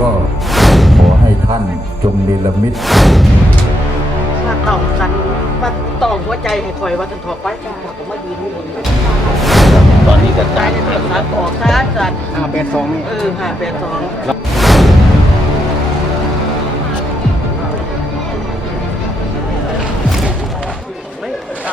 ก็ขอให้ท่านจงเนรมิตมาต่องกันมาต่องหัวใจให้คอยว่าทันถอไปจ้าก็มายืนนี่เลยตอนนี้กระใจจายในคเรื่รัอบงสารบอกซาจัดห้าแปดสองนี่เออห้าแปดสอง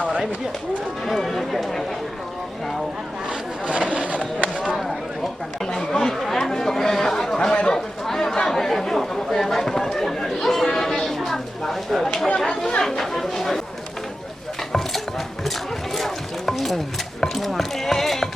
าวอะไรไม่เที่ย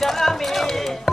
จะมี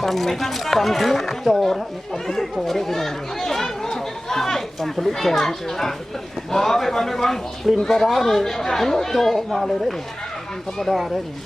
ตำตำทะลุโจนะตำทะลุโจได้พี่น้องเลยตำทะลุโจอนะกลิ่นปลาร้านี่ทะลุโจมาเลยได้เลย เป็นธรรมดาได้เลย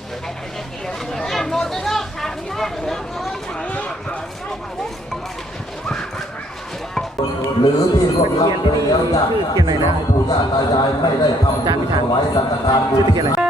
หรือที่ร่วมรับแล้วญาติพี่น้องปู่ย่าตายายไม่ได้ทำบุญถวายสังฆทานบุญ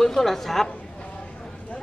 บิ้งโทรศัพท์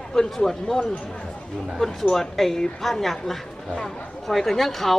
เพิ่นสวดมนต์อยู่นะเพิ่นสวดไอ้ผ่านยักษ์นะครับคอยกันยังเขา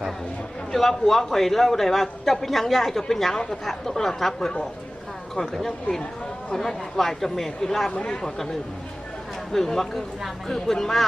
ครับผมจะว่าผัวคอยเล่าได้ว่าเจ้าเป็นหยังยายเจ้าเป็นหยังแล้วก็ทะโทรศัพท์คอยออกคอยกันยังเป็นคอยมาไหวเจ้าแม่กินลาบมันนี่คอยกันลืมลืมว่าคือคือเพิ่นมา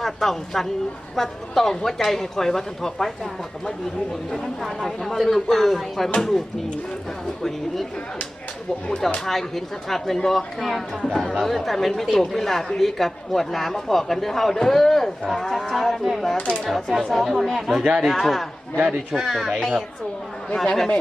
มาต่องตันมาต่องหัวใจให้คอยว่าทันถอไปจ้าคอยก็มายืนนี่นี่คอยก็มาลูกเออคอยมาลูกนี่คอยเห็น บอกผู้เจ้าทายเห็นชัดๆเป็นบ่การเอรับอแต่มันไม่ตกเวลาพี่ลีกับหวดหนามาพอกันเด้อเฮาเด้อสาธุสาธุสาธุสาธุแล้วย่าได้โชคย่าได้โชคตัวไหนครับเลขยังนะแม่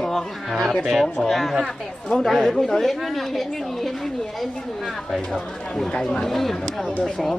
ห้าแปดสองครับวงใดเห็นวงใดเห็นอยู่นี่เห็นอยู่นี่เห็นอยู่นี่เห็นอยู่นี่ไปครับไกลมากเดือสอง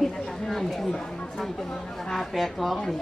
ห้าแปดสองนี่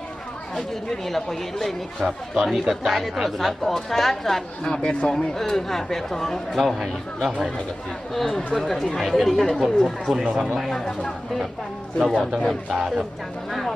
ก็ยืนอยู่นี่แหละพอเห็นเลยนี่ครับ ตอนนี้กระจายในโทหารไปศัแล้พวท์ก็ออกชัดชัดห้าแปดสองแม่เออห้าแปดสองเล่าให้เล่าให้ปกติเออเพิ่นก็สิหายเป็ดีนเลยคนคนคนเราครับเนาะครับเราบอกทั้งน้ำตาครับ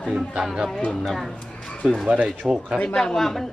ตื่นตันครับตื่นน้ำตื่นว่าได้โชคครับเป็นจังว่ามัน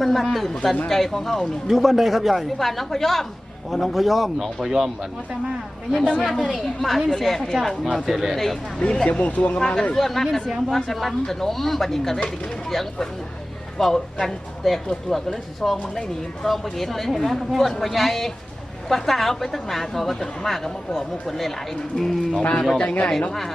มันมาตื่นตันใจของเฮานี่อยู่บ้านใดครับยายอยู่บ้านน้องพะยอม อ๋อน้องพยอม น้องพย่อมอันแต่มาได้ยินเสียงมาได้ยินเสีเสียยงงพพระระเจ้าเจ้า มาเสียเลยครับ ได้ยินเสียงบวงสรวงกันมามากัเลนย ส่วนมาได้ยิกันนเสียงบ่มาสกันวมางขนมบัดนี้ก็ได้ได้ยินเสียงเพิ่นเว้ากันแตกตัวตัวๆก็เลยสิซองมึงได้หนีซองบ่เห็นเลยส่วนพ่อใหญ่ป้าตาเอาไปตั้งหนาเขาว่าจะมากับมาพอหมู่คนหลายๆนี่อืมตาก็ใจง่ายเนาะมา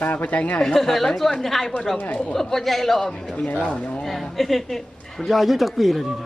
ตาก็ใจง่ายเนาะแล้วส่วนง่ายพอดอกพ่อใหญ่หรอกคุณยายเล่าเนี่ยอ๋อคุณยายอายุจักปีเลยนี่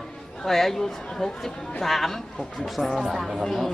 ข่อยอายุ63หกสิบสาม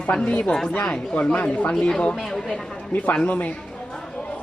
ฝันดีบอกคุณยายก่อนมานี่ฝันดีบ่แมวด้วยนะคะมีฝันบ่แม่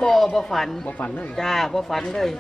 บ่บ่ฝันบ่ฝันเลยจ้าบ่ฝันเลย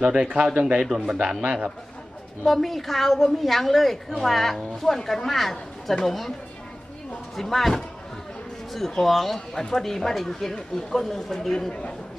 เราได้ข้าวจังใดดลบันดาลมากครับบ่มีข่าวบ่มีหยังเลย คือว่าอ๋อชวนกันมาสนมสิมาซื้อของอันพอดีมาได้ยินอีกคนหนึงเพิ่นยืน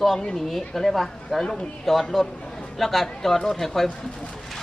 ซองอยู่นี่ก็เลยว่าก็ลงจอดรถ แล้วก็จอดรถให้คอย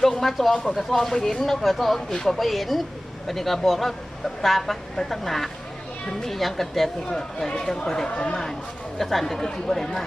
ลงมาซองข่อยก็ซองบ่เห็นแล้วข่อยซองสิข่อยบ่เห็นบัดนี้ก็บอกแล้วตาไปไปตั้งหน้าเพิ่นมีหยังกันแตกคือก็จังค่อยได้เข้ามานี่กระสันก็คือสิบ่ได้มา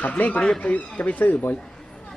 ขับเลขตัวนี้จะไปจะไปซื้อบ่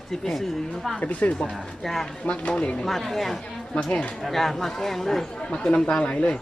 สิไปซื้ออยู่จะไปซื้อบ่จ้ามักบ่เลขนี่มาแข้งมักแห้งจ้ามาแข้งเลยมักจนน้ำตาไหลเลย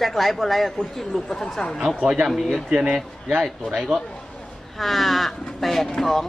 จากไหลบ่ไหลอะคุณจิ้มลูกประทันเศร้าเอาขอย้ำอีกเทียเนี่ยย่ายตัวไหนก็ ห้าแปดสอง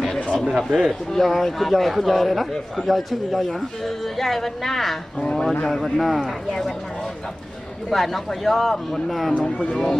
แปดสองด้วยครับเด้อคุณยายคุณยายคุณยายเลยนะคุณยายชื่อยายหยังคือยายวันหน้าอ๋อยายวันหน้า ยายวันนาอยู่บ้านน้องพะยอมวันหน้าน้องพยอม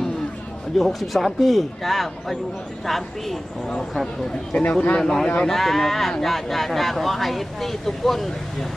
อายุ 63 ปีจ้าอายุ63ปีอ๋อครับผมเป็นแนวทางหลายครับจ้าเป็นแนวทางจ้าจ้าจ้าครับขอให้เอฟซีทุกคน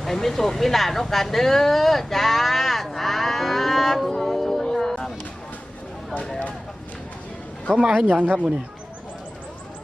ให้มีโชคมีลาภน้องกันเด้อจ้าสาธุ เขามาให้หยังครับมื้อนี้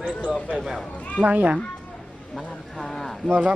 มาให้หยังมาลำค่ะมาล่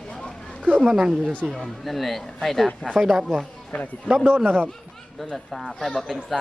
ำคือมานั่งอยู่จังซี่ครับนั่นแหละไฟดับค่ะไฟดับบ่กระติดดับโดนนะครับโดนละตาไฟบอกเป็นใจ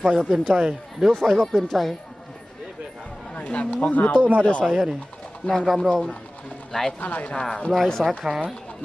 ไฟว่าเป็นใจเดี๋ยวไฟว่าเป็นใจของมีเขาโตมาแต่ใส่ฮะนี่นางรำเราหลายที่ค่ะลายสาขา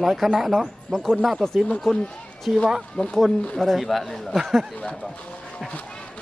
หลายคณะเนาะบางคนนาฏศิลป์บางคนชีวะ บางคนอะไรชีวะเลยเหรอชีวะบอก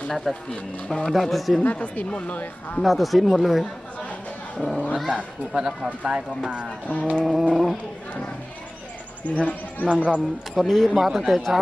นาฏศิลป์อ่านาฏศิลป์นาฏศิลป์หมดเลยค่ะนาฏศิลป์หมดเลยอ๋อมาจากครูพระนครใต้ก็มาอ๋อนี่ฮะนางรำคนนี้มาตั้งแต่เช้า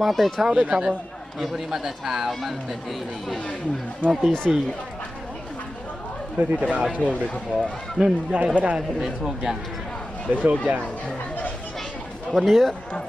มาแต่เช้าด้วยครับว่ามีคนนี้มาแต่เช้ามาตั้งแต่ตีสี่อืมมาตีสี่เพื่อที่จะมาเอาโชคโดยเฉพาะนั่นยายก็ได้เลย ได้โชคยังได้โชคอย่างวันนี้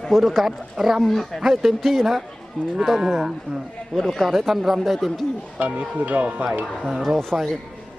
เปิดโอกาสรำให้เต็มที่นะฮะอืม ไม่ต้องห่วงอ่าเปิดโอกาสให้ท่านรำได้เต็มที่ตอนนี้คือรอไฟอ่ารอไฟ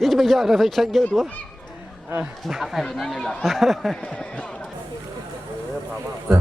นี่จะไปยากอะไรไฟเช็คเยอะตัวเอาใครแบบนั้นเลยเหรอจ้ะ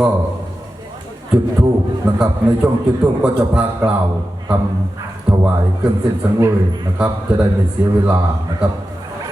ก็จุดธูปนะครับ ในช่วงจุดธูปก็จะพากล่าวคำถวายเครื่องเส้นสังเวยนะครับ จะได้ไม่เสียเวลานะครับ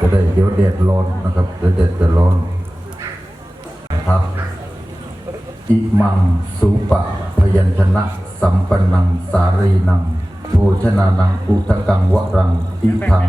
จะได้เดี๋ยวแดดร้อนนะครับเดี๋ยวแดดจะร้อนนะครับ อิมังสุปะพยัญชนะ สัมปันนังสารีนังโภชนานังอุทกังวรังอิทัง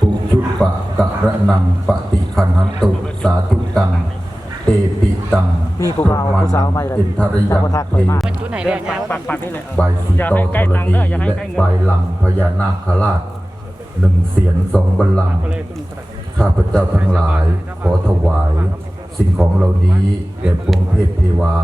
ปุชุปะกะระนังปฏิคันหันตุสาธุกัง เตปิตังมีผู้บ่าวผู้สาวมาเลยอินทริยังทักทักเทไปมาจุดไหนเลยอาจารย์ใบสีโตธรณีและใบลังพญานาคราชหนึ่งเสียนสองบัลลังก์ข้าพเจ้าทั้งหลายขอถวาย สิ่งของเหล่านี้แด่ปวงเทพเทวา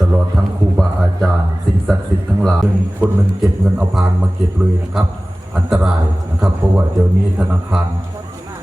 ตลอดทั้งครูบาอาจารย์ สิ่งศักดิ์สิทธิ์ทั้งหลายคนหนึ่งเก็บเงินเอาพานมาเก็บเลยนะครับ อันตรายนะครับ เพราะว่าเดี๋ยวนี้ธนาคาร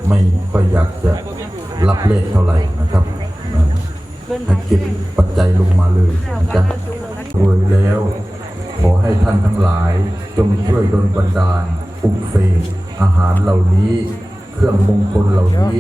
ไม่ค่อยอยากจะรับเลขเท่าไหร่นะครับให้เก็บปัจจัยลงมาเลยนะจ๊ะรวยแล้วขอให้ท่านทั้งหลายจงช่วยดลบันดาลปลุกเสกอาหารเหล่านี้ เครื่องมงคลเหล่านี้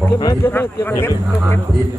ของทิพย์ให้เป็นอาหารทิพย์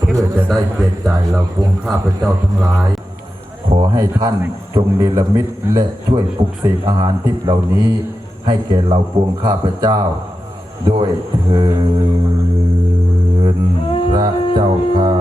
เพื่อจะได้เกลียใจเราพวงข้าพเจ้าทั้งหลาย ขอให้ท่านจงเนรมิตและช่วยปลุกเสกอาหารทิพย์เหล่านี้ ให้แก่เราพวงข้าพเจ้า ด้วยเถินพระเจ้าค่ะ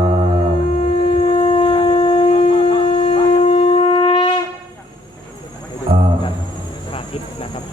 อ่า พระอาทิตย์นะครับ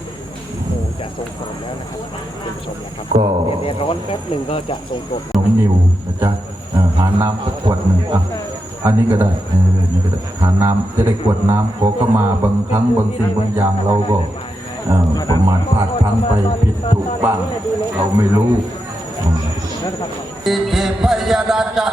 โอ้จะทรงกรดแล้วนะครับคุณผู้ชมนะครับ ก็ แดดร้อ นแป๊บหนึ่งก็จะทรงกรดขนมนิวนะจ๊ะเอ่อหาน้ำสักขวดหนึ่งอะอันนี้ก็ได้เออนี่ก็ได้หาน้ำจะได้กวดน้ำขอเข้ามาบางครั้งบางสิ่งบางอย่างเราก็เอ่อประมาณพลาดพลั้งไปผิดถูกบ้าง เราไม่รู้อืมอิทิพยดาเจ้า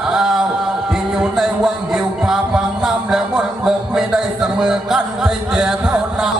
ที่อยู่ในวังหิวผาฟังน้ำและมนบกไม่ได้เสมอกันไปแก่เท่านั้น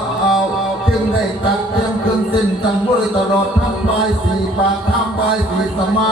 มา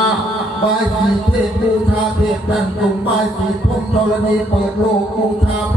บายสีเทพบูชาเทพนั่นตุงบายสีพรหมธรณีเปิดโลกบูชา